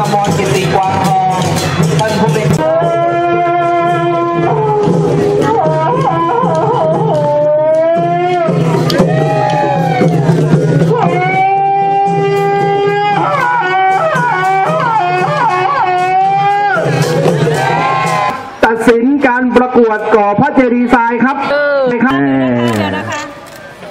อมรกิติกวางทองท่านผู้เล่นตัดสินการประกวดก่อพระเจดีย์ทรายครับเลยครับ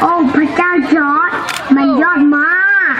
โอ้พระเจ้าจอร์ดมันยอดมาก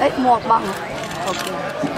เอ๊ะหมวกบัง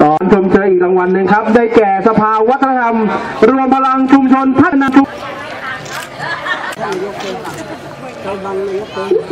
ตอนชมเชยอีกรางวัลหนึ่งครับ ได้แก่สภาวัฒนธรรม รวมพลังชุมชนพัฒนาชุม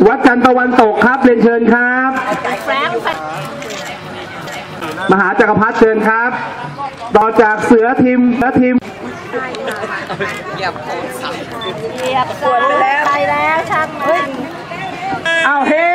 วัดจันทร์ตะวันตกครับเรียนเชิญครับ มหาจักรพรรดิเชิญครับ ต่อจากเสือทีมและทีมเหยียบสวนไปแล้วตายแล้วช่างมันอ้าวเฮ้